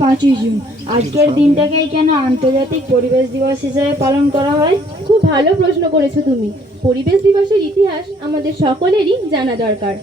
পাঁচই জুন। আজকের দিনটাকেই কেন আন্তর্জাতিক পরিবেশ দিবস হিসেবে পালন করা হয়? খুব ভালো প্রশ্ন করেছ তুমি। পরিবেশ দিবসের ইতিহাস আমাদের সকলেরই জানা দরকার।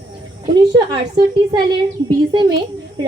উনিশশো আটষট্টি সালের বিশে মে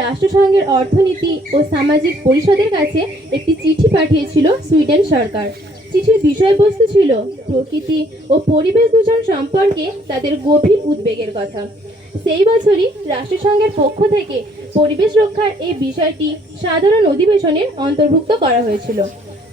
রাষ্ট্রসংঘের অর্থনীতি ও সামাজিক পরিষদের কাছে একটি চিঠি পাঠিয়েছিল সুইডেন সরকার। চিঠির বিষয়বস্তু ছিল প্রকৃতি ও পরিবেশ দূষণ সম্পর্কে তাদের গভীর উদ্বেগের কথা। সেই বছরই রাষ্ট্রসংঘের পক্ষ থেকে পরিবেশ রক্ষার এই বিষয়টি সাধারণ অধিবেশনের অন্তর্ভুক্ত করা হয়েছিল।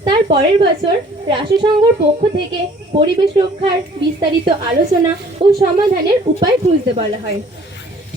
তার পরের বছর রাষ্ট্রসংঘের পক্ষ থেকে পরিবেশ রক্ষার বিস্তারিত আলোচনা ও সমাধানের উপায় খুঁজতে বলা হয়।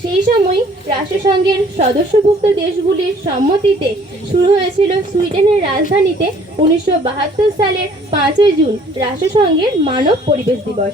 সেই সময় রাষ্ট্রসংঘের সদস্যভুক্ত দেশগুলির সম্মতিতে শুরু হয়েছিল সুইডেনের রাজধানীতে উনিশশো বাহাত্তর সালের পাঁচই জুন রাষ্ট্রসংঘের মানব পরিবেশ দিবস।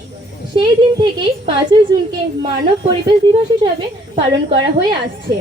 সেই দিন থেকেই পাঁচই জুনকে মানব পরিবেশ দিবস হিসাবে পালন করা হয়ে আসছে।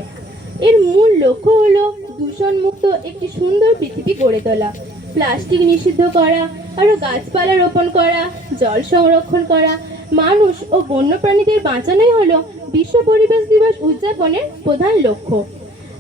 এর মূল লক্ষ্য হলো দূষণমুক্ত একটি সুন্দর পৃথিবী গড়ে তোলা। প্লাস্টিক নিষিদ্ধ করা আরও গাছপালা রোপণ করা, জল সংরক্ষণ করা। মানুষ ও বন্যপ্রাণীদের বাঁচানোই হলো বিশ্ব পরিবেশ দিবস উদযাপনের প্রধান লক্ষ্য।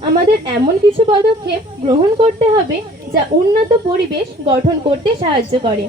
আমাদের এমন কিছু পদক্ষেপ গ্রহণ করতে হবে যা উন্নত পরিবেশ গঠন করতে সাহায্য করে।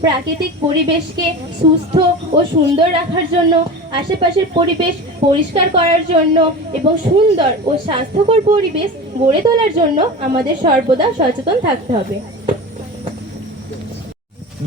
প্রাকৃতিক পরিবেশকে সুস্থ ও সুন্দর রাখার জন্য আশেপাশের পরিবেশ পরিষ্কার করার জন্য এবং সুন্দর ও স্বাস্থ্যকর পরিবেশ গড়ে তোলার জন্য আমাদের সর্বদা সচেতন থাকতে হবে।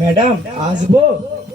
ম্যাডাম আসব?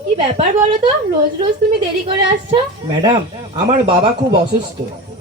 কি ব্যাপার বলো তো? রোজ রোজ তুমি দেরি করে আসছো? ম্যাডাম আমার বাবা খুব অসুস্থ।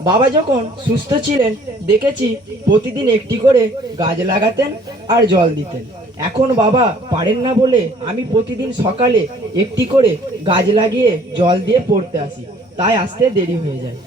বাবা যখন সুস্থ ছিলেন দেখেছি প্রতিদিন একটি করে গাছ লাগাতেন আর জল দিতেন। এখন বাবা, পারেন না বলে আমি প্রতিদিন সকালে একটি করে গাছ লাগিয়ে জল দিয়ে পড়তে আসি। তাই আসতে দেরি হয়ে যায়।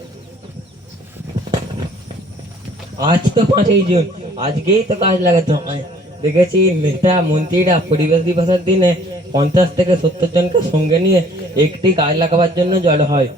আজ তো পাঁচই জুন, আজকেই তো গাছ লাগাতে হয়। দেখেছি নেতা মন্ত্রীরা পরিবেশ দিবসের দিনে পঞ্চাশ থেকে সত্তর জনকে সঙ্গে নিয়ে একটি গাছ লাগাবার জন্য জড়ো হয়।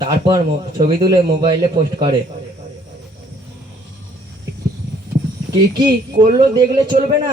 তারপর ছবি তুলে মোবাইলে পোস্ট করে। কে কি করল দেখলে চলবে না।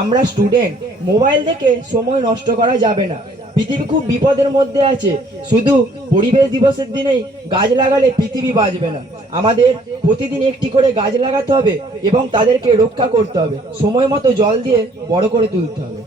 আমরা স্টুডেন্ট মোবাইল দেখে সময় নষ্ট করা যাবে না। পৃথিবী খুব বিপদের মধ্যে আছে। শুধু পরিবেশ দিবসের দিনেই গাছ লাগালে পৃথিবী বাঁচবে না। আমাদের প্রতিদিন একটি করে গাছ লাগাতে হবে এবং তাদেরকে রক্ষা করতে হবে। সময় মতো জল দিয়ে বড় করে তুলতে হবে।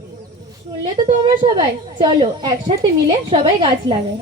শুনলে তো তোমরা সবাই। চলো, একসাথে মিলে সবাই গাছ লাগাই।